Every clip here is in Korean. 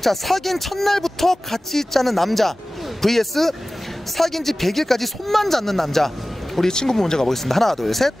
자 사귄 첫날부터 같이 있자는 남자 vs 사귄 지 100일까지 손만 잡는 남자 우리 친구분 먼저 가보겠습니다 하나 둘셋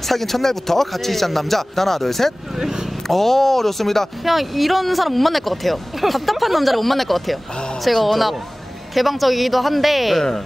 사귄 첫날부터 같이 있자는 남자 하나 둘셋 어, 좋습니다. 그냥 이런 사람 못 만날 것 같아요. 답답한 남자를 못 만날 것 같아요. 아, 제가 진짜로? 워낙 개방적이기도 한데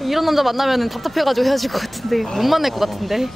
네. 이런 남자 만나면 답답해가지고 헤어질 것 같은데 못 만날 것 같은데.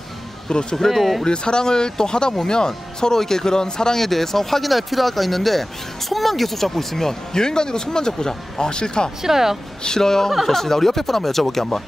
그렇죠. 그래도 네. 우리 사랑을 또 하다 보면 서로 이렇게 그런 사랑에 대해서 확인할 필요가 있는데 손만 계속 잡고 있으면 여행 가니로 손만 잡고 자. 아 싫다. 싫어요. 싫어요. 좋습니다. 우리 옆에 분 한번 여쭤볼게요 한번.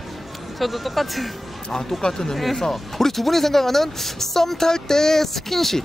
저도 똑같은. 아 똑같은 의미에서 우리 두 분이 생각하는 썸 탈 때 스킨십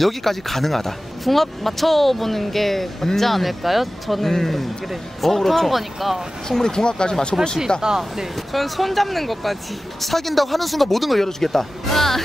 여기까지 가능하다. 궁합 맞춰보는 게 맞지 음. 않을까요? 저는 음. 그래. 어, 서로 그렇죠. 거니까 충분히 궁합까지 맞춰볼 할수수 있다. 있다. 네. 전손 잡는 것까지. 사귄다고 하는 순간 모든 걸 열어주겠다. 하나,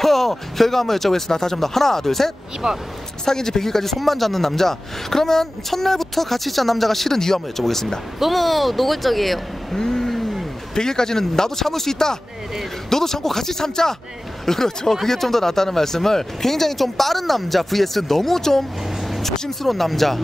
어, 결과 한번 여쭤보겠습니다. 다시 한번 더. 하나, 둘, 셋. 2번. 사귄 지 100일까지 손만 잡는 남자. 그러면 첫날부터 같이 있자는 남자가 싫은 이유 한번 여쭤보겠습니다. 너무 노골적이에요. 음, 100일까지는 나도 참을 수 있다. 네네네. 너도 참고 같이 참자. 그렇죠. 그게 좀 더 낫다는 말씀을. 굉장히 좀 빠른 남자 vs 너무 좀 조심스러운 남자.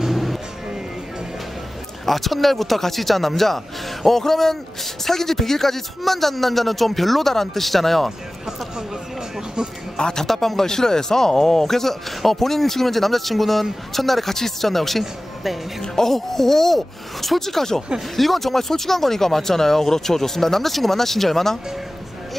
아 첫날부터 같이 있자는 남자. 어 그러면 사귄 지 100일까지 손만 잡는 남자는 좀 별로다라는 뜻이잖아요. 답답한 거 싫어서. 아 답답한 걸 싫어해서. 어 그래서 어, 본인 지금 현재 남자친구는 첫날에 같이 있으셨나요 혹시? 네. 어, 오, 솔직하죠. 이건 정말 솔직한 거니까 맞잖아요. 그렇죠, 좋습니다. 남자친구 만나신 지 얼마나?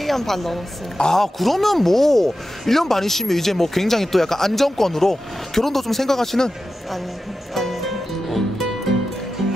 1년 반 넘었어요. 아, 그러면 뭐 1년 반이시면 이제 뭐 굉장히 또 약간 안정권으로 결혼도 좀 생각하시는 아니, 아니.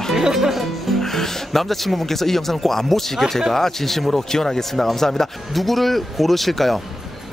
남자친구분께서 이 영상을 꼭 안 보시게 제가 진심으로 기원하겠습니다. 감사합니다. 누구를 고르실까요?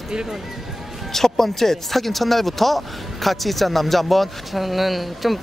1번. 첫 번째 사귄 첫날부터 같이 있자는 남자 한번 저는 좀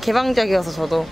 개방적이어서 저도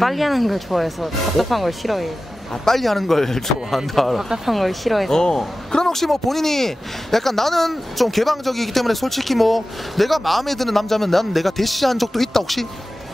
빨리 하는 걸 좋아해서 답답한 걸 싫어해요. 아, 빨리 하는 걸 좋아한다. 답답한 걸 싫어해서 어. 그럼 혹시 뭐 본인이 약간 나는 좀 개방적이기 때문에 솔직히 뭐 내가 마음에 드는 남자면 나는 내가 대시한 적도 있다 혹시?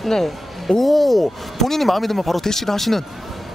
네, 오 본인이 마음에 들면 바로 대시를 하시는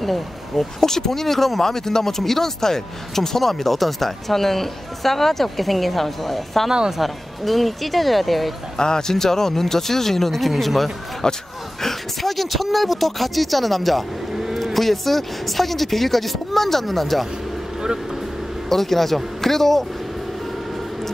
네. 어, 혹시 본인이 그러면 마음에 든다면 좀 이런 스타일 좀 선호합니다 어떤 스타일? 저는 싸가지 없게 생긴 사람 좋아해요. 싸나운 사람. 눈이 찢어져야 돼요 일단. 아 진짜로 눈저 찢어진 이런 느낌이신가요? 아, 저- 사귄 첫날부터 같이 있자는 남자 vs 사귄 지 100일까지 손만 잡는 남자 어렵다. 어렵긴 하죠 그래도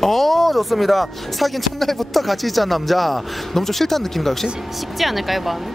어 좋습니다 사귄 첫날부터 같이 있자는 남자 너무 좀 싫다는 느낌인가요 혹시? 쉽지 않을까요, 마음이?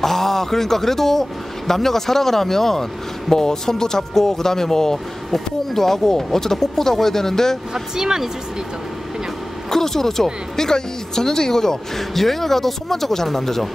아 그러니까 그래도 남녀가 사랑을 하면 뭐 손도 잡고 그 다음에 뭐, 뭐 포옹도 하고 어쩌다 뽀뽀도 하고 해야 되는데 같이만 있을 수도 있잖아요. 그냥. 그렇죠 그렇죠 그러니까 이 전형적인 이거죠 여행을 가도 손만 잡고 자는 남자죠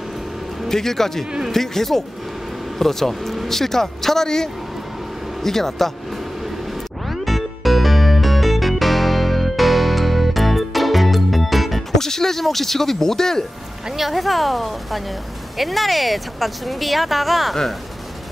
100일까지 100일 계속 그렇죠. 싫다. 차라리 이게 낫다. 혹시 실례지만 혹시 직업이 모델? 아니요 회사 다녀요. 옛날에 잠깐 준비하다가 네.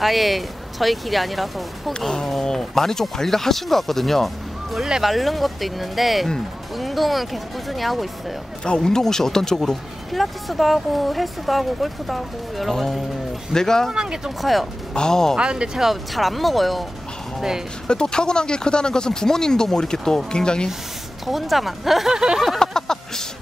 아예 저희 길이 아니라서 포기 어, 많이 좀 관리를 하신 것 같거든요 원래 마른 것도 있는데 음. 운동은 계속 꾸준히 하고 있어요. 아 운동 혹시 어떤 쪽으로? 필라테스도 하고 헬스도 하고 골프도 하고 여러 가지. 어, 내가? 타고난 게 좀 커요. 아, 아 근데 제가 잘 안 먹어요. 아, 네. 또 타고난 게 크다는 것은 부모님도 뭐 이렇게 또 굉장히? 저 혼자만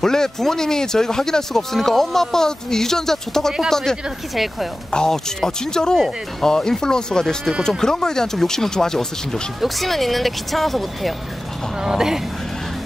원래 부모님이 저희가 확인할 수가 없으니까 엄마 아빠 유전자 좋다고 할 법도 한데 집에서 키 제일 커요 아, 주- 아 진짜로 네네네. 어, 인플루언서가 될 수도 있고 좀 그런 거에 대한 좀 욕심은 좀 아직 없으신지 혹시 욕심은 있는데 귀찮아서 못해요 어, 네.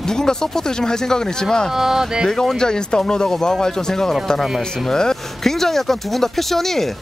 누군가 support 좀할 생각은 있지만 어, 네. 내가 혼자 인스타 업로드하고 뭐하고 할 좀 생각은 없다는 네. 말씀을 굉장히 약간 두 분 다 패션이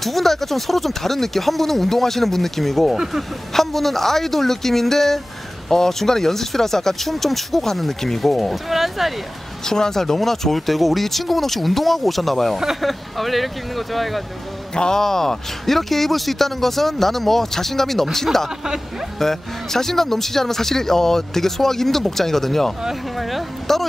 두 분 다 약간 좀 서로 좀 다른 느낌 한 분은 운동하시는 분 느낌이고 한 분은 아이돌 느낌인데 어, 중간에 연습실라서 약간 춤 좀 추고 가는 느낌이고 21살이에요. 21살 너무나 좋을 때고 우리 친구분 혹시 운동하고 오셨나 봐요 아, 원래 이렇게 입는 거 좋아해가지고. 아 이렇게 입을 수 있다는 것은 나는 뭐 자신감이 넘친다 네, 자신감 넘치지 않으면 사실 어, 되게 소화하기 힘든 복장이거든요 아, 정말요? 따로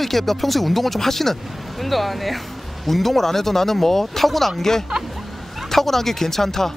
이렇게 뭐 평소에 운동을 좀 하시는 운동 안 해요. 운동을 안 해도 나는 뭐 타고난 게 타고난 게 괜찮다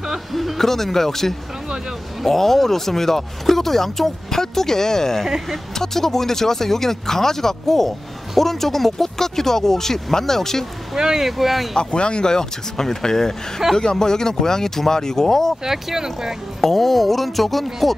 그런 의미인가요 혹시? 그런 거죠. 뭐. 어 좋습니다 그리고 또 양쪽 팔뚝에 타투가 보이는데 제가 봤을 때 여기는 강아지 같고 오른쪽은 뭐 꽃 같기도 하고 혹시 맞나요 혹시? 고양이, 고양이. 아 고양인가요? 죄송합니다 예 여기 한번 여기는 고양이 두 마리고 제가 키우는 고양이. 어 오른쪽은 꽃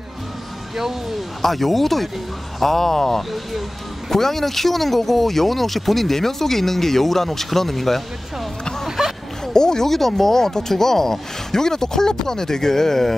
여우. 아 여우도 있... 아 여기, 여기. 고양이는 키우는 거고 여우는 혹시 본인 내면 속에 있는 게 여우라는 혹시 그런 의미인가요? 그쵸. 어 여기도 한번 타투가 여기는 또 컬러풀하네 되게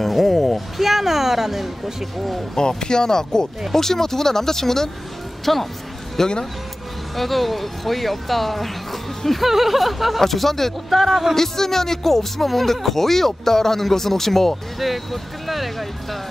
어, 피아나라는 곳이고 어 피아나 꽃 네. 혹시 뭐 두 분 다 남자친구는 저는 없어요. 여기는 저도 거의 없다. 아 죄송한데 없다라고. 있으면 있고 없으면 없는데 거의 없다라는 것은 혹시 뭐 이제 곧 끝날 애가 있다.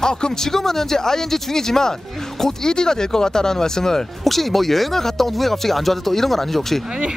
아 그럼 지금은 현재 ing 중이지만 곧 ed가 될 것 같다라는 말씀을 혹시 뭐 여행을 갔다 온 후에 갑자기 안 좋아졌다 또 이런 건 아니죠 혹시 아니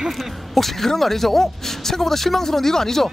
혹시 그런 거 아니죠? 어 생각보다 실망스러운데 이거 아니죠?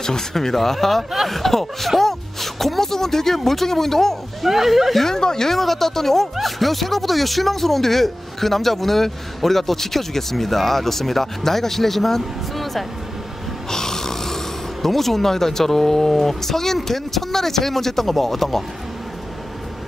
좋습니다. 어, 어 겉모습은 되게 멀쩡해 보이는데 어 여행가 여행을 갔다 왔더니 어 야, 생각보다 얘 실망스러운데 왜그 남자분을 우리가 또 지켜주겠습니다. 좋습니다. 나이가 실례지만 스무 살. 너무 좋은 나이다 진짜로. 성인 된 첫날에 제일 먼저 했던 거 뭐 어떤 거?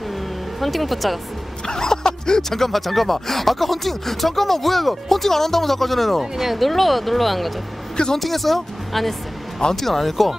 음, 헌팅 포차 갔어. 잠깐만 잠깐만 아까 헌팅 잠깐만 뭐야 이거 헌팅 안 한다면서 아까 전에는 그냥 놀러 놀러 간 거죠. 그래서 헌팅 했어요? 안 했어요. 아 헌팅은 안 했고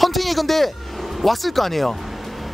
헌팅이 근데 왔을 거 아니에요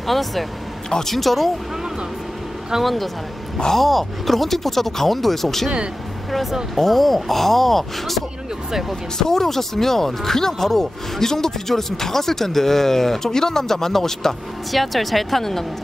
안 왔어요. 아 진짜로? 한 번도 안 왔어요. 강원도 살아요. 아 그럼 헌팅 포차도 강원도에서 혹시? 네. 그래서 어, 아 서, 이런 게 없어요 거기는. 서울에 오셨으면 그냥 바로 이 정도 비주얼했으면 다 갔을 텐데 좀 이런 남자 만나고 싶다 지하철 잘 타는 남자.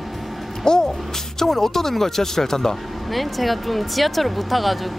어? 정말 어떤 의미가 지하철 잘 탄다 네, 제가 좀 지하철을 못 타가지고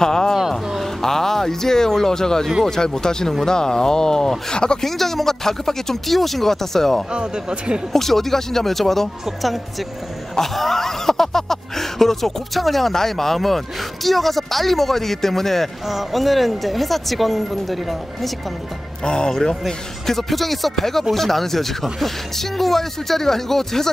아, 아 이제 올라오셔가지고 잘 못하시는구나. 어. 아까 굉장히 뭔가 다급하게 좀 뛰어오신 것 같았어요. 아 네 맞아요. 혹시 어디 가신지 한번 여쭤봐도? 곱창집 갑니다. 그렇죠. 곱창을 향한 나의 마음은 뛰어가서 빨리 먹어야 되기 때문에 아, 오늘은 이제 회사 직원분들이랑 회식합니다. 아 그래요? 네. 그래서 표정이 썩 밝아 보이진 않으세요 지금 친구와의 술자리가 아니고 회사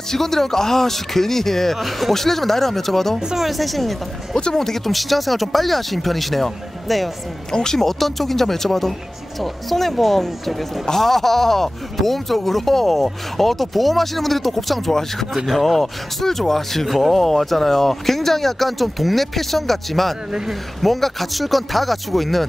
직원들이랑 아씨 괜히 해. 어 실례지만 나이를 한번 여쭤봐도 23입니다. 어찌 보면 되게 좀 직장생활 좀 빨리 하신 편이시네요 네, 맞습니다. 어, 혹시 뭐 어떤 쪽인지 한번 여쭤봐도 저 손해보험 쪽에서. 아 보험 쪽으로 어 또 보험 하시는 분들이 또 곱창 좋아하시거든요 술 좋아하시고 맞잖아요 굉장히 약간 좀 동네 패션 같지만 뭔가 갖출 건 다 갖추고 있는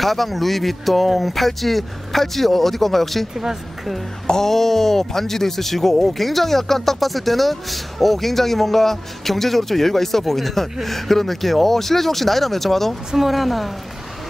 가방 루이비통 팔찌 팔찌 어, 어디 건가요 혹시? 티바스크 어 반지도 있으시고 어, 굉장히 약간 딱 봤을 때는 어 굉장히 뭔가 경제적으로 좀 여유가 있어 보이는 그런 느낌. 어 실례지 혹시 나이라면 여쭤봐도? 스물하나.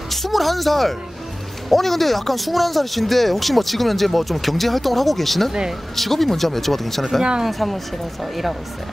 21살. 아니 근데 약간 21살이신데 혹시 뭐 지금 현재 뭐 좀 경제 활동을 하고 계시는? 네. 직업이 뭔지 한번 여쭤봐도 괜찮을까요? 분양 사무실에서 일하고 있어요.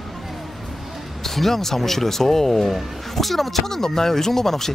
분양 사무실에서? 혹시 그러면 천은 넘나요? 이 정도만 혹시?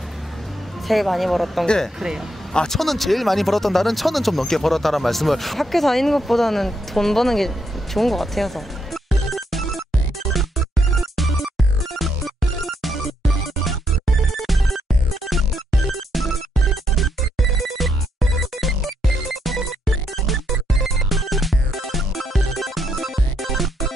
제일 많이 벌었던 게 예. 그래요. 아 천은 제일 많이 벌었던 날은 천은 좀 넘게 벌었다는 말씀을 학교 다니는 것보다는 돈 버는 게 좋은 것 같아서